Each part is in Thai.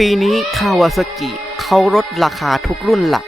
ปีนี้คาวาซากิเขาลดราคาทุกรุ่นละ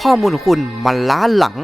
ข้อมูลคุณมันล้าหลัง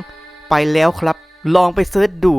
ไปแล้วครับ ลองไปเซิร์ชดู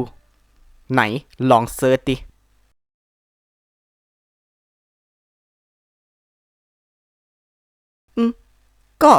ไหนลองเซิร์ชดิอืมก็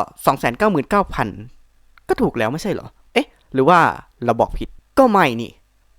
299,000ก็ถูกแล้วไม่ใช่เหรอ เอ๊ะ หรือว่าเราบอกผิดก็ไม่นี่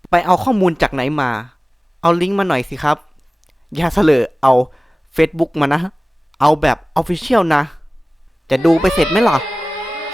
ไปเอาข้อมูลจากไหนมา เอาลิงก์มาหน่อยสิครับ อย่าเสลอเอา Facebook มานะ เอาแบบ Official นะ จะดูไปเสร็จไหมล่ะ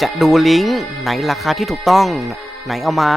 จะดูลิงก์ไหนราคาที่ถูกต้องไหนเอามา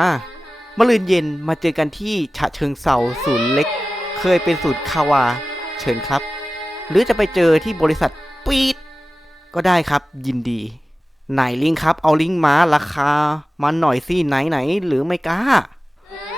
เมะรืนเย็นมาเจอกันที่ฉะเชิงเซาศูนย์เล็ก เคยเป็นศูนย์คาวา เชิญครับ หรือจะไปเจอที่บริษัทปีดก็ได้ครับยินดีไหนลิงก์ครับ เอาลิงก์มาราคามาหน่อยสิไหนไหนหรือไม่กล้า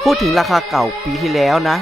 พูดถึงราคาเก่าปีที่แล้วนะ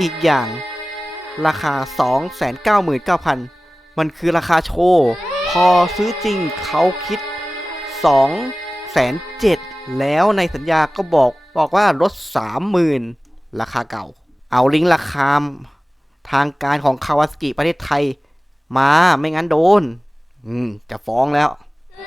อีกอย่างราคา 299,000 มันคือราคาโชว์ พอซื้อจริงเขาคิด2 7 0 0แล้วในสัญญาก็บอกบอกว่าลด30,000 ราคาเก่า เอาลิงก์ราคาทางการของคาวาสกิประเทศไทย มาไม่งั้นโดน อืม จะฟ้องแล้ว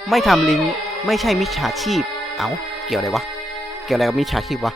ไม่ทำลิงก์ไม่ใช่มิจฉาชีพ เอาเกี่ยวอะไรวะ เกี่ยวอะไรกับมิจฉาชีพวะ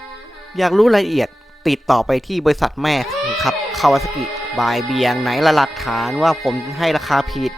อยากรู้รายละเอียด ติดต่อไปที่บริษัทแม่ครับคาวาสกิบายเบียงไหนละหลักฐานว่าผมให้ราคาผิด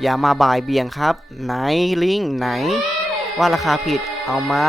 อย่ามาบายเบียงครับ ไหนลิงก์ไหน ว่าราคาผิดเอามา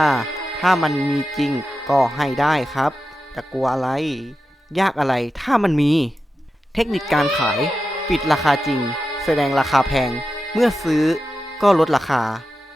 ถ้ามันมีจริงก็ให้ได้ครับจะกลัวอะไร ยากอะไรถ้ามันมี เทคนิคการขายปิดราคาจริง แสดงราคาแพง เมื่อซื้อก็ลดราคา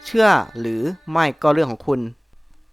เชื่อหรือไม่ก็เรื่องของคุณ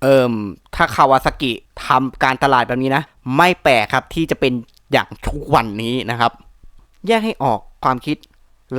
เอิมถ้าคาวาซากิทำการตลาดแบบนี้นะ ไม่แปลกครับที่จะเป็นอย่างทุกวันนี้นะครับ แยกให้ออกความคิด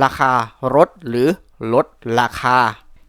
ราคาลดหรือลดราคา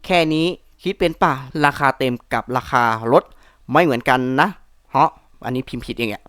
แค่นี้คิดเป็นป่ะ ราคาเต็มกับราคาลดไม่เหมือนกันนะเพราะอันนี้พิมพ์ผิดเองอะ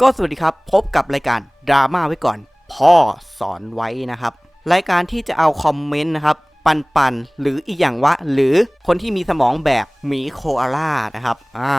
ก็สวัสดีครับ พบกับรายการดราม่าไว้ก่อน พ่อสอนไว้นะครับ รายการที่จะเอาคอมเมนต์นะครับ ปันปันๆหรืออีกอย่างวะ หรือคนที่มีสมองแบบหมีโคอาล่านะครับอ่า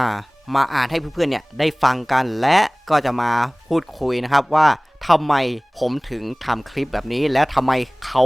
มาอ่านให้เพื่อนๆเนี่ยได้ฟังกันและก็จะมาพูดคุยนะครับว่าทำไมผมถึงทำคลิปแบบนี้ และทำไมเขา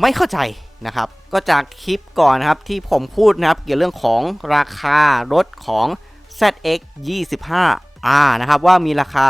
ไม่เข้าใจนะครับ ก็จากคลิปก่อนนะครับที่ผมพูดนะครับ เกี่ยวเรื่องของราคารถของ ZX 25 R นะครับว่ามีราคา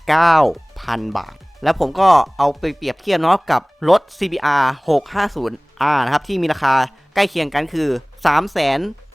299,000 บาท แล้วผมก็เอาไปเปรียบเทียบเนาะกับรถ CBR 650R นะครับ ที่มีราคาใกล้เคียงกันคือ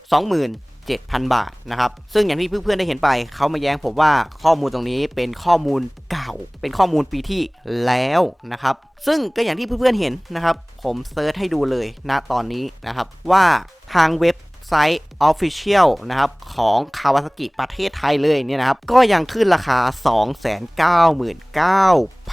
327,000 บาทนะครับ ซึ่งอย่างที่เพื่อนๆได้เห็นไป เขามาแย้งผมว่าข้อมูลตรงนี้เป็นข้อมูลเก่า เป็นข้อมูลปีที่แล้วนะครับ ซึ่งก็อย่างที่เพื่อนๆเห็นนะครับ ผมเซิร์ชให้ดูเลยณตอนนี้นะครับ ว่าทางเว็บไซต์ Official นะครับของคาวาซากิประเทศไทยเลยเนี่ยนะครับ ก็ยังขึ้นราคา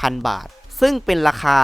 299,000 บาท ซึ่งเป็นราคา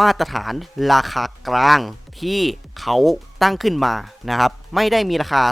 มาตรฐานราคากลางที่เขาตั้งขึ้นมานะครับ ไม่ได้มีราคา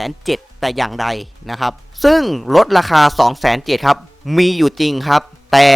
207,000แต่อย่างใดนะครับ ซึ่งลดราคา 207,000ครับ มีอยู่จริงครับ แต่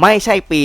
ไม่ใช่ปี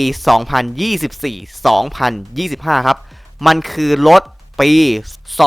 2024-2025 ครับ มันคือลดปี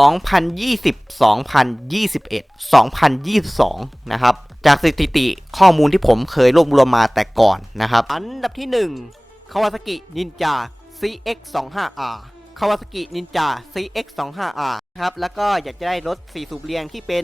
2020 2021 2022 นะครับ จากสถิติข้อมูลที่ผมเคยรวบรวมมาแต่ก่อนนะครับ อันดับที่ 1 Kawasaki Ninja CX25R Kawasaki Ninja CX25R ครับ แล้วก็อยากจะได้รถ 4 สูบเรียงที่เป็น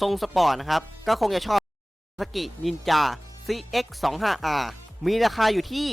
ทรงสปอร์ตนะครับ ก็คงจะชอบ Kawasaki Ninja CX25R มีราคาอยู่ที่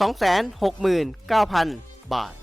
269,000 บาท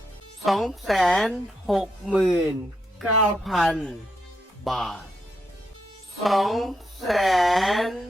269,000 บาท 2 0 0 0 0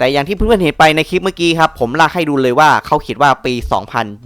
แต่อย่างที่เพื่อนๆเห็นไปในคลิปเมื่อกี้ครับผมลากให้ดูเลยว่าเขาเขียนว่าปี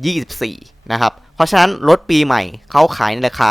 2024 นะครับ เพราะฉะนั้นรถปีใหม่เขาขายในราคา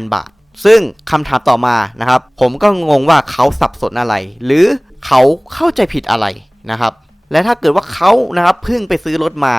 299,000 บาท ซึ่งคำถามต่อมานะครับ ผมก็งงว่าเขาสับสนอะไร หรือเขาเข้าใจผิดอะไรนะครับ และถ้าเกิดว่าเขานะครับเพิ่งไปซื้อรถมา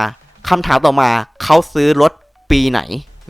คำถามต่อมาเขาซื้อรถปีไหน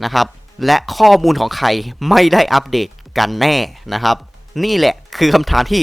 นะครับ และข้อมูลของใครไม่ได้อัปเดตกันแน่นะครับ นี่แหละคือคำถามที่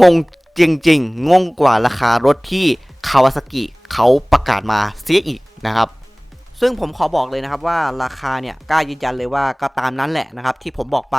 งง จริงๆ งงกว่าราคารถที่คาวาซากิเขาประกาศมาเสียอีกนะครับ ซึ่งผมขอบอกเลยนะครับว่าราคาเนี่ยกล้ายืนยันเลยว่าก็ตามนั้นแหละนะครับที่ผมบอกไป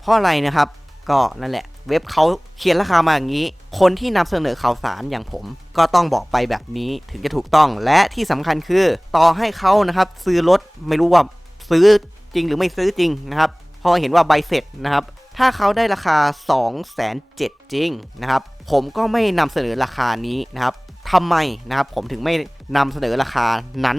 เพราะอะไรนะครับ ก็นั่นแหละ เว็บเขาเขียนราคามาอย่างนี้ คนที่นำเสนอข่าวสารอย่างผม ก็ต้องบอกไปแบบนี้ถึงจะถูกต้อง และที่สำคัญคือต่อให้เขานะครับซื้อรถไม่รู้ว่าซื้อจริงหรือไม่ซื้อจริงนะครับพอเห็นว่าใบเสร็จนะครับ ถ้าเขาได้ราคา 2 7 0 0 0จริงนะครับ ผมก็ไม่นำเสนอราคานี้นะครับทำไมนะครับ ผมถึงไม่นำเสนอราคานั้น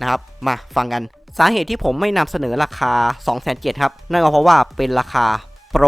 นะครับ มาฟังกัน สาเหตุที่ผมไม่นำเสนอราคา 2 7 0 0 0ครับ นั่นก็เพราะว่าเป็นราคาโปร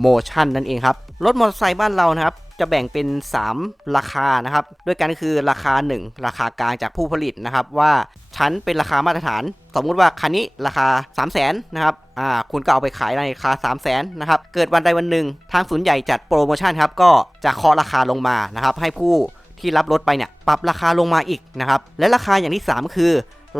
โมชั่นนั่นเองครับ รถมอเตอร์ไซค์บ้านเรานะครับ จะแบ่งเป็น 3 ราคานะครับ ด้วยกันก็คือราคา 1 ราคากลางจากผู้ผลิตนะครับ ว่าฉันเป็นราคามาตรฐาน สมมุติว่าคันนี้ราคา 3 0 0 0 0นนะครับอ่าคุณก็เอาไปขายในราคา 3 0 0 0 0นนะครับ เกิดวันใดวันหนึ่ง ทางศูนย์ใหญ่จัดโปรโมชั่นครับ ก็จะเคาะราคาลงมานะครับ ให้ผู้ที่รับรถไปเนี่ยปรับราคาลงมาอีกนะครับ และราคาอย่างที่ 3 คือ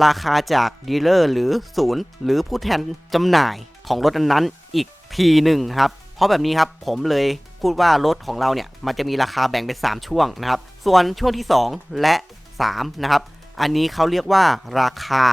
ราคาจากดีลเลอร์หรือศูนย์หรือผู้แทนจำหน่ายของรถนั้นๆอีกทีหนึ่งครับ เพราะแบบนี้ครับผมเลย พูดว่ารถของเราเนี่ยมันจะมีราคาแบ่งเป็น 3 ช่วงนะครับ ส่วนช่วงที่ 2 และ3นะครับ อันนี้เขาเรียกว่าราคา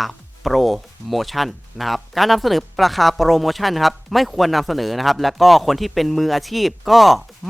โปรโมชั่นนะครับ การนำเสนอราคาโปรโมชั่นนะครับ ไม่ควรนำเสนอนะครับ แล้วก็คนที่เป็นมืออาชีพก็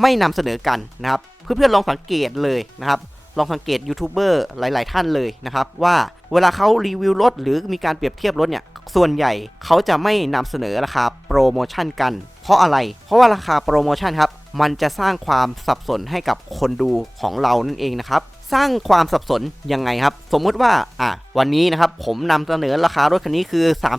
ไม่นำเสนอกันนะครับ เพื่อนๆลองสังเกตเลยนะครับ ลองสังเกตยูทูบเบอร์หลาย ๆ ท่านเลยนะครับ ว่าเวลาเขารีวิวรถหรือมีการเปรียบเทียบรถเนี่ย ส่วนใหญ่เขาจะไม่นำเสนอราคาโปรโมชั่นกัน เพราะอะไร เพราะว่าราคาโปรโมชั่นครับ มันจะสร้างความสับสนให้กับคนดูของเรานั่นเองนะครับ สร้างความสับสนยังไงครับ สมมุติว่า อะ วันนี้นะครับ ผมนำเสนอราคารถคันนี้คือ 3 0 0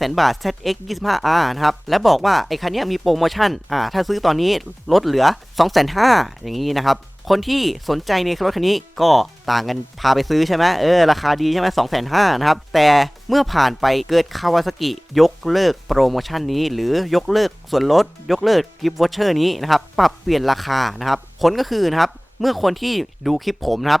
0 0 0 บาท ZX 25R นะครับ และบอกว่าไอ้คันนี้มีโปรโมชั่น อ่า ถ้าซื้อตอนนี้ลดเหลือ 2 5 0 0 0อย่างนี้นะครับ คนที่สนใจในรถคันนี้ก็ต่างกันพาไปซื้อใช่ไหมเออราคาดีใช่ไหมสองแสนห้านะครับ แต่เมื่อผ่านไปเกิดคาวาซากิยกเลิกโปรโมชั่นนี้ หรือยกเลิกส่วนลดยกเลิกกิฟต์วอชเชอร์นี้นะครับปรับเปลี่ยนราคานะครับผลก็คือนะครับเมื่อคนที่ดูคลิปผมนะครั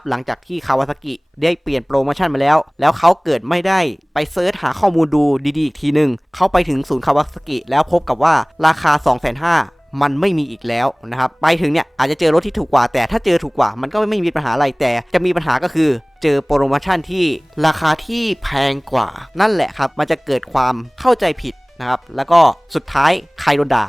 บ หลังจากที่คาวาซากิได้เปลี่ยนโปรโมชั่นมาแล้ว แล้วเขาเกิดไม่ได้ไปเซิร์ชหาข้อมูลดูดีๆ อีกทีหนึ่งเขาไปถึงศูนย์คาวาซากิแล้วพบกับว่าราคา 2 5 0 0 0 มันไม่มีอีกแล้วนะครับไปถึงเนี่ยอาจจะเจอรถที่ถูกกว่า แต่ถ้าเจอถูกกว่ามันก็ไม่มีปัญหาอะไรแต่จะมีปัญหาก็คือเจอโปรโมชั่นที่ราคาที่แพงกว่า นั่นแหละครับ มันจะเกิดความเข้าใจผิดนะครับ แล้วก็สุดท้ายใครโดนด่า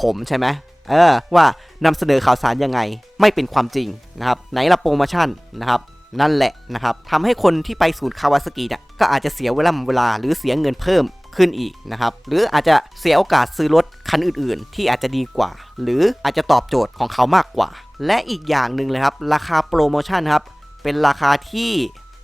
ผมใช่ไหมเออว่านำเสนอข่าวสารยังไงไม่เป็นความจริงนะครับไหนละโปรโมชั่นนะครับนั่นแหละนะครับทำให้คนที่ไปศูนย์คาวาซากิเนี่ยก็อาจจะเสียเวลาเวลาหรือเสียเงินเพิ่ม ขึ้นอีกนะครับ หรืออาจจะเสียโอกาสซื้อรถคันอื่น ๆ ที่อาจจะดีกว่า หรืออาจจะตอบโจทย์ของเขามากกว่า และอีกอย่างหนึ่งเลยครับ ราคาโปรโมชั่นครับ เป็นราคาที่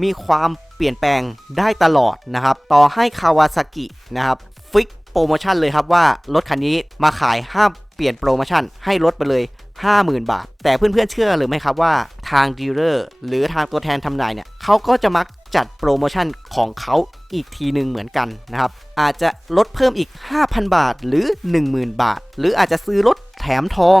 มีความเปลี่ยนแปลงได้ตลอดนะครับ ต่อให้คาวาซากินะครับฟิกโปรโมชั่นเลยครับว่ารถคันนี้มาขายห้ามเปลี่ยนโปรโมชั่นให้ลดไปเลย 50,000 บาท แต่เพื่อนๆเชื่อหรือไม่ครับว่าทางดีลเลอร์หรือทางตัวแทนทำนายเนี่ยเขาก็จะมักจัดโปรโมชั่นของเขาอีกทีหนึ่งเหมือนกันนะครับ อาจจะลดเพิ่มอีก 5,000 บาทหรือ 10,000 บาท หรืออาจจะซื้อรถแถมทอง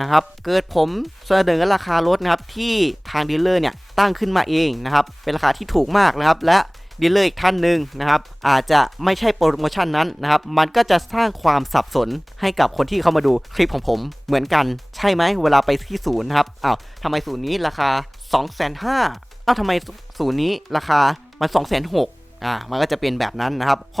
นะครับ เกิดผมเสนอราคารถนะครับที่ทางดีลเลอร์เนี่ยตั้งขึ้นมาเองนะครับ เป็นราคาที่ถูกมากนะครับ และ ดีลเลอร์อีกท่านหนึ่งนะครับอาจจะไม่ใช่โปรโมชั่นนั้นนะครับมันก็จะสร้างความสับสนให้กับคนที่เข้ามาดูคลิปของผมเหมือนกันใช่ไหมเวลาไปที่ศูนย์นะครับอ้าวทำไมศูนย์นี้ราคา 2 5 0 0 0 0อ้าวทำไมศูนย์นี้ราคามัน 2 6 0 0 0อ่ามันก็จะเป็นแบบนั้นนะครับเพร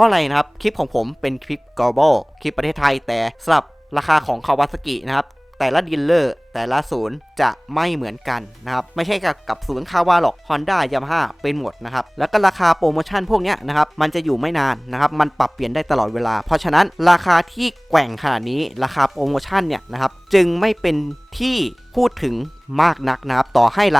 าะอะไรนะครับ คลิปของผมเป็นคลิป global คลิปประเทศไทย แต่สำหรับราคาของคาวาซากินะครับ แต่ละดีลเลอร์แต่ละศูนย์จะไม่เหมือนกันนะครับ ไม่ใช่กับกับศูนย์คาวาหรอก Honda Yamaha เป็นหมดนะครับ แล้วก็ราคาโปรโมชั่นพวกนี้นะครับ มันจะอยู่ไม่นานนะครับ มันปรับเปลี่ยนได้ตลอดเวลา เพราะฉะนั้นราคาที่แกว่งขนาดนี้ราคาโปรโมชั่นเนี่ยนะครับจึงไม่เป็นที่พูดถึงมากนักนะครับ ต่อให้ร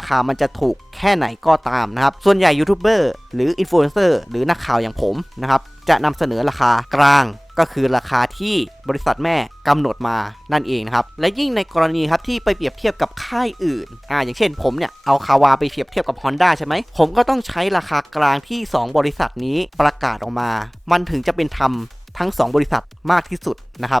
าคามันจะถูกแค่ไหนก็ตามนะครับ ส่วนใหญ่ยูทูบเบอร์หรืออินฟลูเอนเซอร์หรือนักข่าวอย่างผมนะครับจะนำเสนอราคากลาง ก็คือราคาที่บริษัทแม่กำหนดมานั่นเองนะครับ และยิ่งในกรณีครับที่ไปเปรียบเทียบกับค่ายอื่น อ่า อย่างเช่นผมเนี่ย เอาคาวาไปเปรียบเทียบกับ Honda ใช่ไหม ผมก็ต้องใช้ราคากลางที่ 2 บริษัทนี้ประกาศออกมา มันถึงจะเป็นธรรมทั้ง 2 บริษัทมากที่สุดนะครั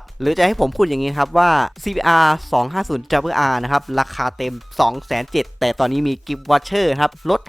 บ หรือจะให้ผมพูดอย่างนี้ครับว่า CBR 250 WR นะครับ ราคาเต็ม2,700แต่ตอนนี้มีกิฟต์วอเชอร์ครับ ลด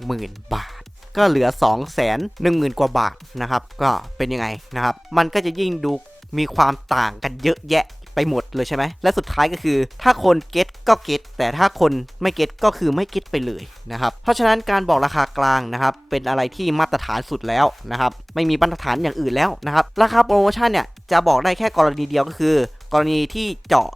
60,000 บาท ก็เหลือ 2 1 0 0 0 0 กว่าบาทนะครับ ก็เป็นยังไงนะครับ มันก็จะยิ่งดูมีความต่างกันเยอะแยะไปหมดเลยใช่ไหม และสุดท้ายก็คือ ถ้าคนเก็ตก็เก็ตแต่ถ้าคนไม่เก็ตก็คือไม่เก็ตไปเลยนะครับ เพราะฉะนั้นการบอกราคากลางนะครับ เป็นอะไรที่มาตรฐานสุดแล้วนะครับ ไม่มีมาตรฐานอย่างอื่นแล้วนะครับ ราคาโปรโมชั่นเนี่ยจะบอกได้แค่กรณีเดียวก็คือ กรณีที่เจาะ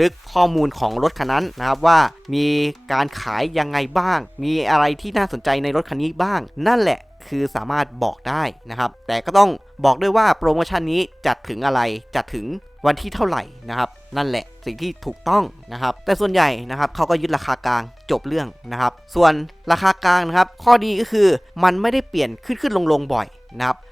ลึกข้อมูลของรถคันนั้นนะครับว่ามีการขายยังไงบ้าง มีอะไรที่น่าสนใจในรถคันนี้บ้าง นั่นแหละคือสามารถบอกได้นะครับ แต่ก็ต้องบอกด้วยว่าโปรโมชั่นนี้จัดถึงอะไรจัดถึงวันที่เท่าไหร่นะครับ นั่นแหละสิ่งที่ถูกต้องนะครับ แต่ส่วนใหญ่นะครับเขาก็ยึดราคากลางจบเรื่องนะครับ ส่วนราคากลางนะครับ ข้อดีก็คือมันไม่ได้เปลี่ยนขึ้นขึ้นลงลงบ่อยนะครับ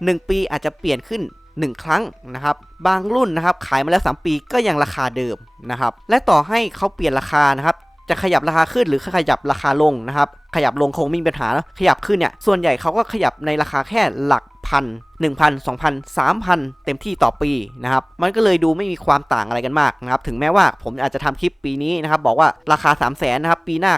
1ปีอาจจะเปลี่ยนขึ้น 1 ครั้งนะครับ บางรุ่นนะครับขายมาแล้ว 3 ปีก็ยังราคาเดิมนะครับ และต่อให้เขาเปลี่ยนราคานะครับ จะขยับราคาขึ้นหรือขยับราคาลงนะครับ ขยับลงคงไม่มีปัญหานะขยับขึ้นเนี่ย ส่วนใหญ่เขาก็ขยับในราคาแค่หลักพัน หนึ่งพันสองพันสามพันเต็มที่ต่อปีนะครับ มันก็เลยดูไม่มีความต่างอะไรกันมากนะครับ ถึงแม้ว่าผมอาจจะทำคลิปปีนี้นะครับ บอกว่าราคา 3 0 0แสนนะครับ ปีหน้า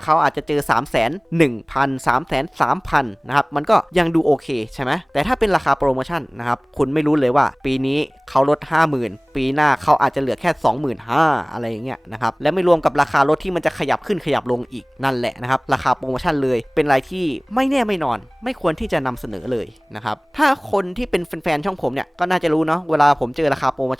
เขาอาจจะเจอ 3 0 0แสนหนึ่งพันสามแสนสามพันนะครับ มันก็ยังดูโอเคใช่ไหม แต่ถ้าเป็นราคาโปรโมชั่นนะครับ คุณไม่รู้เลยว่า ปีนี้เขาลด 50,000 ปีหน้าเขาอาจจะเหลือแค่ 25,000อะไรอย่างเงี้ยนะครับ และไม่รวมกับราคารถที่มันจะขยับขึ้นขยับลงอีกนั่นแหละนะครับ ราคาโปรโมชั่นเลย เป็นอะไรที่ไม่แน่ไม่นอน ไม่ควรที่จะนำเสนอเลยนะครับ ถ้าคนที่เป็นแฟนๆช่องผมเนี่ยก็น่าจะรู้เนาะเวลาผมเจอราคาโปรโม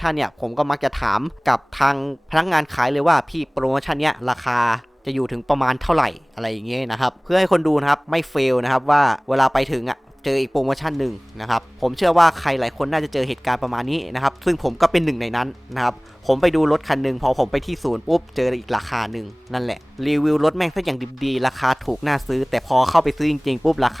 ชั่นเนี่ยผมก็มักจะถามกับทางพนักงานขายเลยว่าพี่โปรโมชั่นเนี้ยราคาจะอยู่ถึงประมาณเท่าไหร่อะไรอย่างเงี้ยนะครับเพื่อให้คนดูนะครับไม่เฟลนะครับว่าเวลาไปถึงอะเจออีกโปรโมชั่นหนึ่งนะครับผมเชื่อว่าใครหลายคนน่าจะเจอเหตุการณ์ประมาณนี้นะครับซึ่งผมก็เป็นหนึ่งในนั้นนะครับผมไปดูรถคันหนึ่งพอผมไปที่ศูนย์ปุ๊บเจออีกราคาหนึ่งนั่นแหละรีวิวรถแม่งซะอย่างดิบดีราคาถูกน่าซื้อ แต่พอเข้าไปซื้อจริงๆปุ๊บราค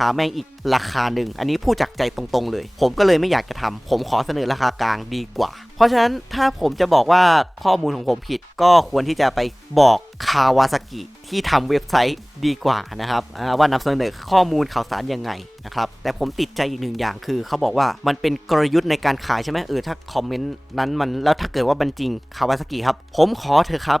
าแม่งอีกราคาหนึ่งอันนี้พูดจากใจตรงๆเลย ผมก็เลยไม่อยากจะทำผมขอเสนอราคากลางดีกว่า เพราะฉะนั้นถ้าผมจะบอกว่าข้อมูลของผมผิดก็ควรที่จะไปบอกคาวาซากิที่ทำเว็บไซต์ดีกว่านะครับอ่าว่านำเสนอข้อมูลข่าวสารยังไงนะครับแต่ผมติดใจอีกหนึ่งอย่างคือเขาบอกว่ามันเป็นกลยุทธ์ในการขายใช่ไหมเออถ้าคอมเมนต์นั้นมันแล้วถ้าเกิดว่ามันจริงคาวาซากิครับ ผมขอเถอะครับ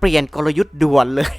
เปลี่ยนกลยุทธ์ด่วนเลย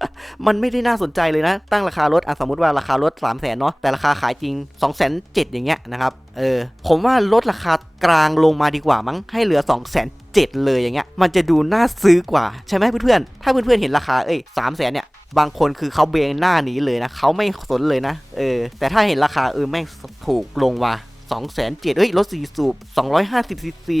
มันไม่ได้น่าสนใจเลยนะ ตั้งราคารถอสมมติว่าราคารถ 3 0 0 0 0นเนาะแต่ราคาขายจริง 2 7 0 0 0อย่างเงี้ยนะครับเออผมว่าลดราคากลางลงมาดีกว่ามั้งให้เหลือ 2 0 0 0 0 7เลยอย่างเงี้ยมันจะดูน่าซื้อกว่าใช่ไหมเพื่อนๆ ถ้าเพื่อนๆเห็นราคาเอ้ยสามแสนเนี่ยบางคนคือเขาเบงหน้าหนีเลยนะเขาไม่สนเลยนะเออแต่ถ้าเห็นราคาเออแม่งถูกลงว่ะ2 0 0 0 0 7เอ้ยรถ4สูบ250ซีซี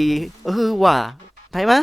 เออว่ะ ใช่ไหม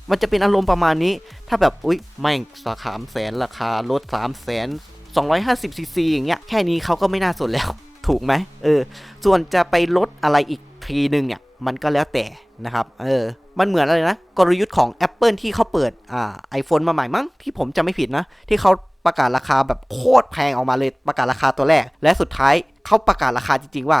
มันจะเป็นอารมณ์ประมาณนี้ ถ้าแบบ อุ้ยแม่งสาขามแสนราคารถ3 0 0 0 0 250ซีซีอย่างเงี้ย แค่นี้เขาก็ไม่น่าสนแล้ว ถูกไหม เออ ส่วนจะไปลดอะไรอีกทีนึงเนี่ย มันก็แล้วแต่นะครับ เออ มันเหมือนอะไรนะ กลยุทธ์ของ Apple ที่เขาเปิด อ่า iPhone มาใหม่มั้ง ที่ผมจะไม่ผิดนะ ที่เขาประกาศราคาแบบโคตรแพงออกมาเลย ประกาศราคาตัวแรก และสุดท้าย เขาประกาศราคาจริงๆว่า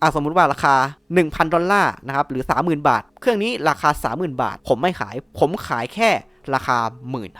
อ่าสมมุติว่าราคา 1,000 ดอลลาร์นะครับหรือ 30,000 บาท เครื่องนี้ราคา 30,000 บาท ผมไม่ขาย ผมขายแค่ราคา 1 5ื่น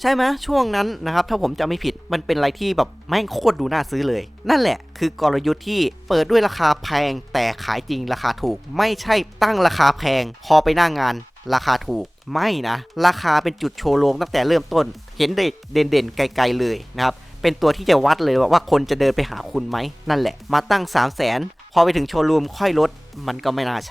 ใช่ไหมช่วงนั้นนะครับ ถ้าผมจะไม่ผิดมันเป็นอะไรที่แบบแม่งโคตรดูน่าซื้อเลย นั่นแหละคือกลยุทธ์ที่เปิดด้วยราคาแพง แต่ขายจริงราคาถูก ไม่ใช่ตั้งราคาแพง พอไปหน้างาน ราคาถูกไม่นะ ราคาเป็นจุดโชว์โรงตั้งแต่เริ่มต้น เห็นเด็กเด่นๆไกลๆเลยนะครับ เป็นตัวที่จะวัดเลยว่าคนจะเดินไปหาคุณไหมนั่นแหละ มาตั้ง 3 0 0แสนพอไปถึงโชว์รูมค่อยลด มันก็ไม่น่าใ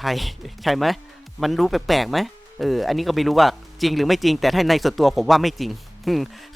ช่ ใช่ไหมมันดูแปลกๆไหมเอออันนี้ก็ไม่รู้ว่าจริงหรือไม่จริง แต่ถ้าในส่วนตัวผมว่าไม่จริง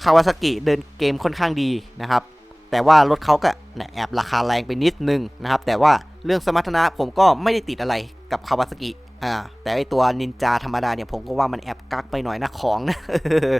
คาวาซากิเดินเกมค่อนข้างดีนะครับแต่ว่ารถเขาก็แอบราคาแรงไปนิดนึงนะครับแต่ว่าเรื่องสมรรถนะผมก็ไม่ได้ติดอะไรกับคาวาซากิ อ่าแต่ไอตัวนินจาธรรมดาเนี่ยผมก็ว่ามันแอบกักไปหน่อยนะของนะ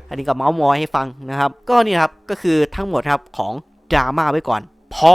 อันนี้ก็เมาส์มอยให้ฟังนะครับ ก็นี่ครับก็คือทั้งหมดครับของดราม่าไว้ก่อน พ่อ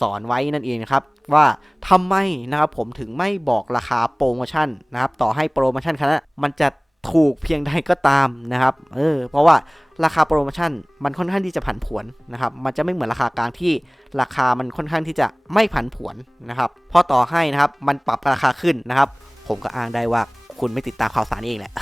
สอนไว้นั่นเองครับว่าทำไมนะครับผมถึงไม่บอกราคาโปรโมชั่นนะครับต่อให้โปรโมชั่นคณะมันจะถูกเพียงใดก็ตามนะครับ เออ เพราะว่าราคาโปรโมชั่นมันค่อนข้างที่จะผันผวนนะครับ มันจะไม่เหมือนราคากลางที่ราคามันค่อนข้างที่จะไม่ผันผวนนะครับเพราะต่อให้นะครับ มันปรับราคาขึ้นนะครับ ผมก็อ้างได้ว่าคุณไม่ติดตามข่าวสารเองแหละ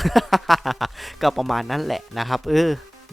ก็ประมาณนั้นแหละนะครับ เออ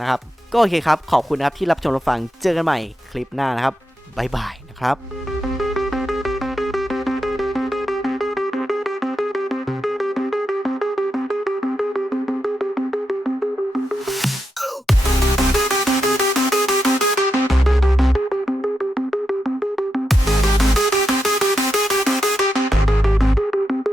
นะครับ ก็โอเคครับ ขอบคุณนะครับที่รับชมรับฟัง เจอกันใหม่คลิปหน้านะครับ บ๊ายบายนะครับ